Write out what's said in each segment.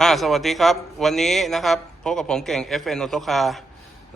อ่าสวัสดีครับ วันนี้นะครับพบกับผมเก่ง FN Auto Car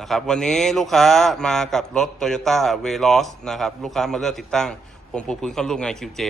นะครับ วันนี้ลูกค้ามากับรถ Toyota Veloz นะครับ ลูกค้ามาเลือกติดตั้งพรมปูพื้นเข้ารูปไง QJ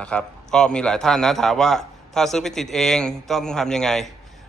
นะครับ ก็มีหลายท่านนะถามว่าถ้าซื้อไปติดเองต้องทำยังไง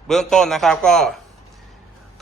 เบื้องต้นนะครับก็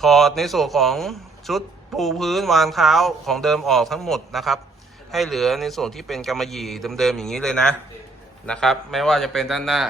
ถอดในส่วนของชุดปูพื้นวางเท้าของเดิมออกทั้งหมดนะครับ ให้เหลือในส่วนที่เป็นกำมะหยี่เดิมๆอย่างนี้เลยนะนะครับ ไม่ว่าจะเป็นด้านหน้า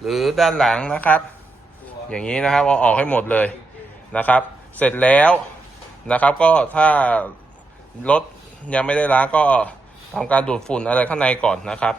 หรือด้านหลังนะครับ อย่างนี้นะครับเอาออกให้หมดเลยนะครับ เสร็จแล้วนะครับก็ถ้ารถยังไม่ได้ล้างก็ทำการดูดฝุ่นอะไรข้างในก่อนนะครับ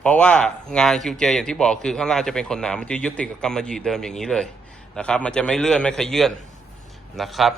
เพราะว่างาน QJ อย่างที่บอกคือข้างล่างจะเป็นขนหนา มันจะยึดติดกับกำมะหยี่เดิมอย่างนี้เลยนะครับ มันจะไม่เลื่อนไม่ขยื่นนะครับ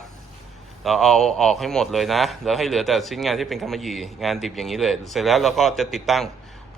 เราเอาออกให้หมดเลยนะ แล้วให้เหลือแต่ชิ้นงานที่เป็นกำมะหยี่งานดิบอย่างนี้เลย เสร็จแล้วเราก็จะติดตั้ง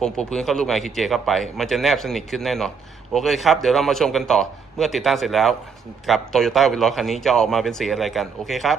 พรมปูพื้นเข้ารูปงาน QJ เข้าไป มันจะแนบสนิทขึ้นแน่นอนโอเคครับ เดี๋ยวเรามาชมกันต่อ เมื่อติดตั้งเสร็จแล้ว กับ Toyota v e l o z คันนี้จะออกมาเป็นสีอะไรกัน โอเคครับ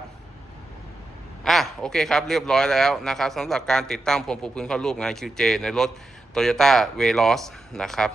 อะโอเคครับ เรียบร้อยแล้วนะครับสำหรับการติดตั้งพรมปูพื้นเข้ารูปงาน QJ ในรถ Toyota Veloz นะครับ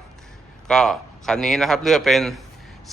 ก็คันนี้นะครับเลือกเป็น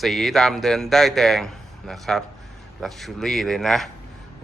สีดำเดินได้แดงนะครับ Luxury เลยนะ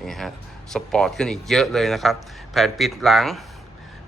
นี่ฮะ สปอร์ตขึ้นอีกเยอะเลยนะครับ แผ่นปิดหลัง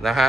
นะฮะ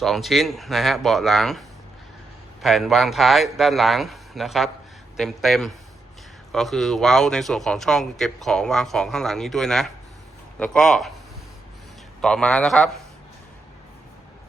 สองชิ้นนะฮะเบาะหลัง แผ่นวางท้ายด้านหลังนะครับเต็มเต็มๆก็คือเว้าในส่วนของช่องเก็บของวางของข้างหลังนี้ด้วยนะ แล้วก็ต่อมานะครับ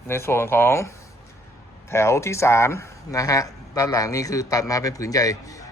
ในส่วนของแถวที่สามนะฮะด้านหลังนี่คือตัดมาเป็นผืนใหญ่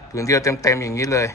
ผืนเดียวเต็มๆอย่างนี้เลย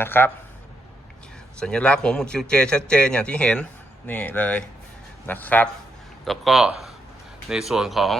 นะครับ สัญลักษณ์หัวหมุด QJ ชัดเจนอย่างที่เห็นนี่เลยนะครับ แล้วก็ ในส่วนของ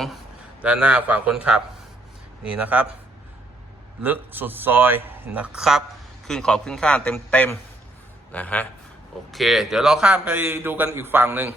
ด้านหน้าฝั่งคนขับนี่นะครับ ลึกสุดซอยนะครับ ขึ้นขอบขึ้นข้างเต็มๆนะฮะโอเค เดี๋ยวเราข้ามไปดูกันอีกฝั่งหนึ่ง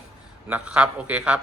นะครับโอเคครับ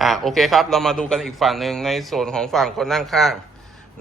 อ่าโอเคครับ เรามาดูกันอีกฝั่งหนึ่งในส่วนของฝั่งคนนั่งข้าง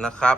นะครับ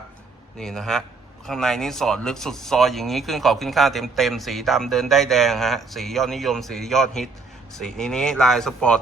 นี่นะฮะข้างในนี่สอดลึกสุดซอยอย่างนี้ขึ้นขอบขึ้นข้างเต็มๆสีดำเดินได้แดงฮะสียอดนิยมสียอดฮิตสีนี้ลายสปอร์ต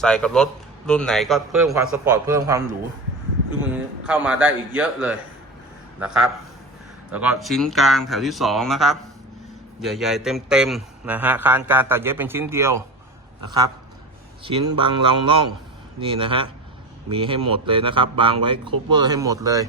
ใส่กับรถ รุ่นไหนก็เพิ่มความสปอร์ตเพิ่มความหรูคือมือเข้ามาได้อีกเยอะเลยนะครับ แล้วก็ชิ้นกลางแถวที่สองนะครับ ใหญ่ๆเต็มๆนะฮะคานการตัดเย็บเป็นชิ้นเดียวนะครับ ชิ้นบางรองน่องนี่นะฮะมีให้หมดเลยนะครับ บางไว้คเวอร์ให้หมดเลย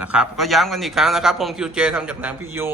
นะครับ ก็ย้ำกันอีกครั้งนะครับพรม QJ ทำจากหนัง PU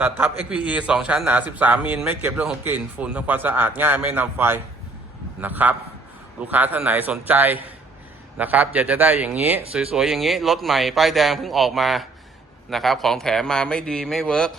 ตัดทับ XPE 2 ชั้นหนา 13 มิล ไม่เก็บเรื่องของกลิ่นฝุ่นทำความสะอาดง่ายไม่นำไฟนะครับ ลูกค้าท่านไหนสนใจนะครับอยากจะได้อย่างนี้สวยๆอย่างนี้รถใหม่ป้ายแดงเพิ่งออกมานะครับ ของแถมมาไม่ดีไม่เวิร์ก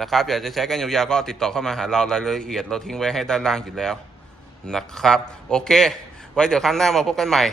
นะครับ อยากจะใช้กันยาวๆก็ติดต่อเข้ามาหาเรารายละเอียด เราทิ้งไว้ให้ด้านล่างอยู่แล้วนะครับ โอเค ไว้เดี๋ยวครั้งหน้ามาพบกันใหม่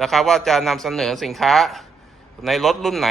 นะครับ ว่าจะนำเสนอสินค้าในรถรุ่นไหน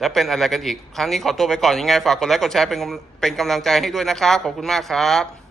และเป็นอะไรกันอีก ครั้งนี้ขอตัวไปก่อนยังไง ฝากกดไลค์กดแชร์เป็นเป็นกำลังใจให้ด้วยนะครับ ขอบคุณมากครับ